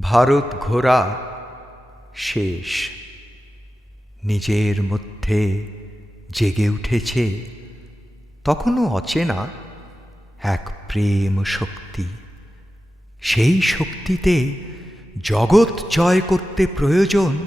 ভারত ঘোরা শেষ। নিজের মধ্যে জেগে উঠেছে তখনও অচেনা এক প্রেম শক্তি। সেই শক্তিতে জগৎ জয় করতে প্রয়োজন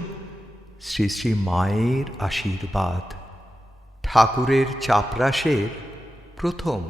শ্রী শ্রী মায়ের আশীর্বাদ। ঠাকুরের চাপরাসের প্রথম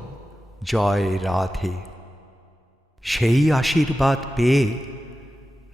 জয় রাধে। সেই আশীর্বাদ পেয়ে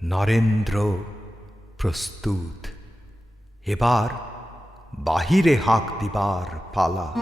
নরেন্দ্র প্রস্তুত। এবার বাহিরে হাঁক দিবার পালা।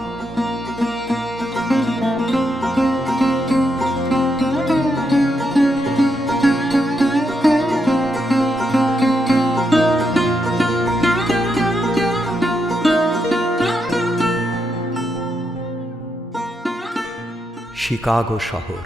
শিকাগো শহর।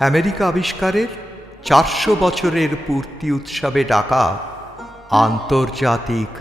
আমেরিকা আবিষ্কারের চারশো বছরের পূর্তি উৎসবে ডাকা আন্তর্জাতিক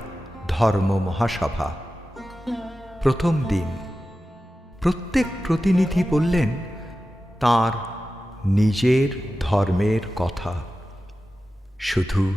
ধর্ম মহাসভা। প্রথম দিন, প্রত্যেক প্রতিনিধি বললেন, তার নিজের ধর্মের কথা। শুধু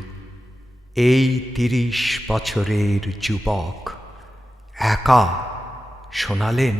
এই তিরিশ বছরের যুবক একা শোনালেন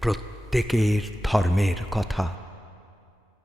প্রত্যেকের ধর্মের কথা।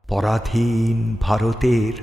পরাধীন ভারতের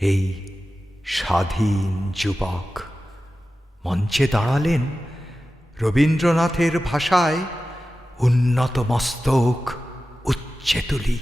এই স্বাধীন যুবক। মঞ্চে দাঁড়ালেন রবীন্দ্রনাথের ভাষায় উন্নত মস্তক উচ্চে তুলি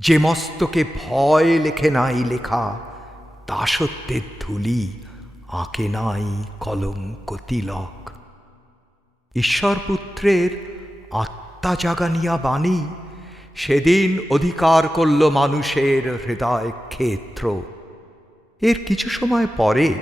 যে মস্তকে ভয় লেখে নাই লেখা দাসত্বের ধুলি আঁকে নাই কলঙ্ক তিলক ঈশ্বরপুত্রের আত্মা জাগানিয়া বাণী সেদিন অধিকার করল মানুষের হৃদয় ক্ষেত্র। এর কিছু সময় পরে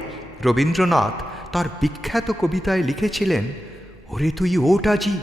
রবীন্দ্রনাথ তার বিখ্যাত কবিতায় লিখেছিলেন, ওরে তুই ওটাজি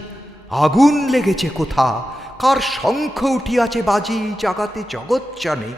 আগুন লেগেছে কোথা? কার শঙ্খ উঠিয়াছে বাজি জাগাতে জগৎ জানে?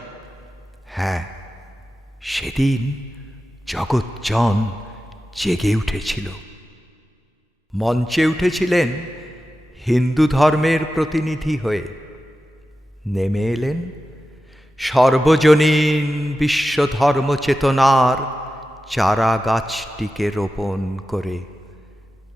হ্যাঁ সেদিন জগৎজন জেগে উঠেছিল। মঞ্চে উঠেছিলেন হিন্দু ধর্মের প্রতিনিধি হয়ে। নেমে এলেন। সর্বজনীন বিশ্বধর্ম চেতনার চারা গাছটিকে রোপণ করে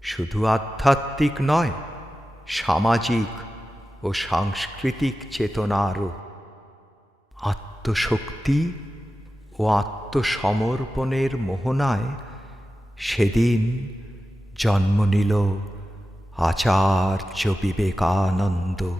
শুধু আধ্যাত্মিক নয়, সামাজিক ও সাংস্কৃতিক চেতনারও আত্মশক্তি ও আত্মসমর্পণের মোহনায় সেদিন জন্ম নিল আচার্য বিবেকানন্দ।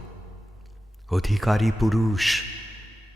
অধিকারী পুরুষ,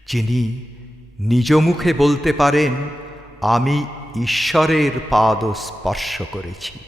যিনি নিজ মুখে বলতে পারেন, আমি ঈশ্বরের পাদ স্পর্শ করেছি।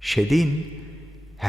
সেদিন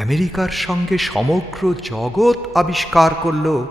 আমেরিকার সঙ্গে সমগ্র জগৎ আবিষ্কার করল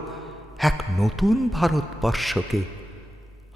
এক নতুন ভারতবর্ষকে।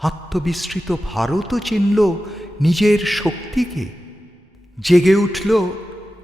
আত্মবিস্তৃত ভারতও চিনল নিজের শক্তিকে। জেগে উঠল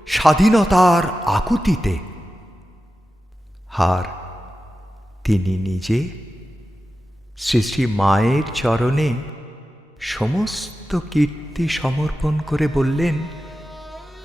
স্বাধীনতার আকুতিতে। হার তিনি নিজে শ্রী শ্রী মায়ের চরণে সমস্ত কীর্তি সমর্পণ করে বললেন,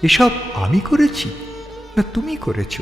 এসব আমি করেছি? না তুমি করেছ?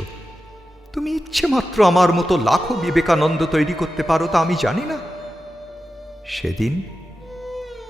তুমি ইচ্ছে মাত্র আমার মতো লাখো বিবেকানন্দ তৈরি করতে পারো তা আমি জানি না। সেদিন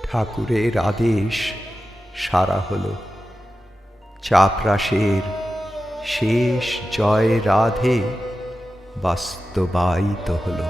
ঠাকুরের আদেশ সারা হলো। চাপরাসের শেষ জয় রাধে বাস্তবায়িত হলো।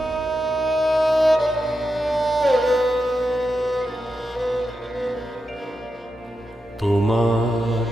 তোমার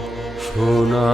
সোনা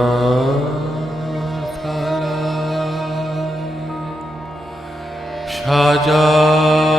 সাজাবো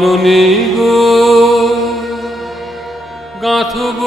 জননী গো গাঁথব।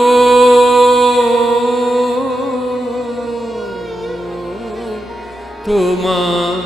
তোমার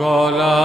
গলা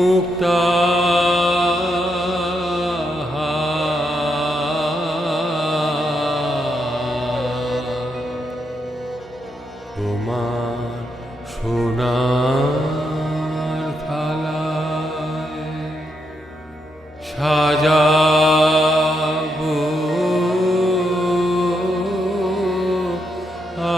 ও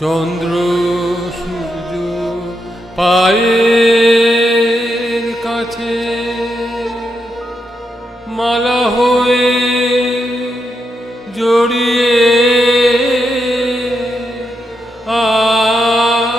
চন্দ্র সূর্য পায়ের কাছে মালা হয়ে জড়িয়ে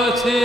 আছে।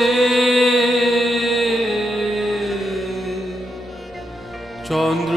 চন্দ্র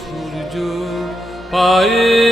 সূর্য পায়ের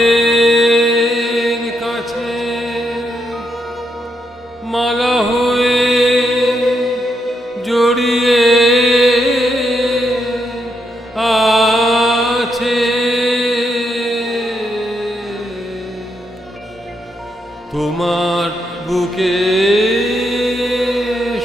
তোমার বুকে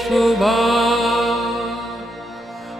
শোভা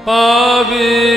পাবে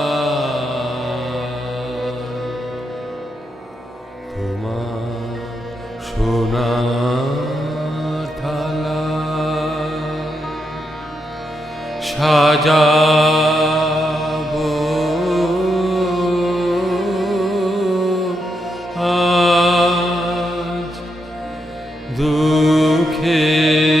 দুঃখে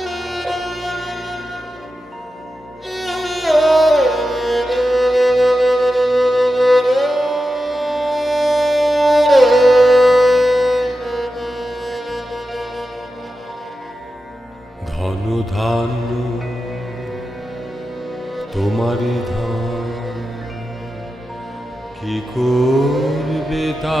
কি করবে তা।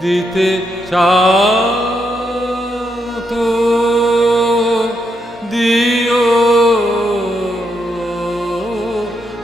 দিতে তো দিও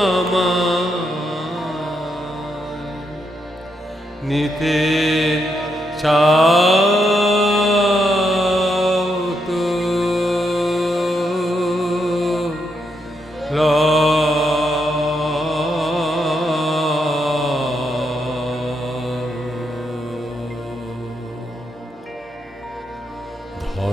আমায় নিতে চাও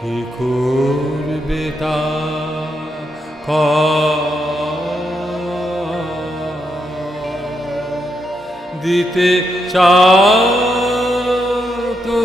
কি করবে তা। দিতে তো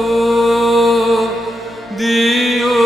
দিও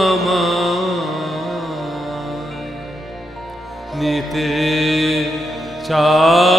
আমায় নিতে চাও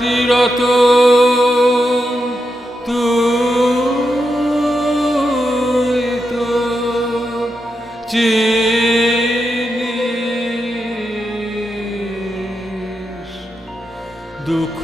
খাঁটি রত তুই তো দুঃখ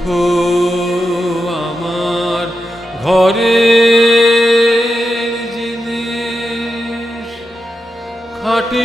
আমার ঘরে জিনিস। খাটি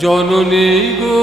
জননী গো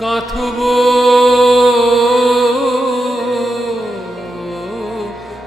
গাথব।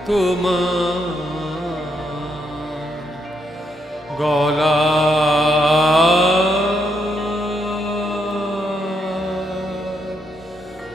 তোমার গলা।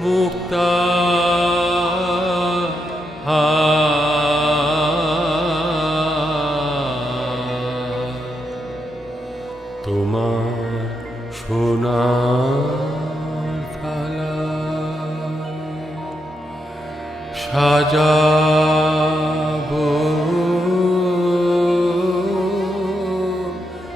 মুক্তা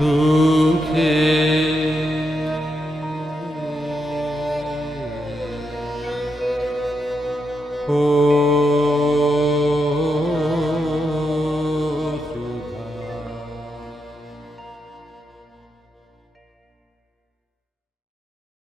দুঃখে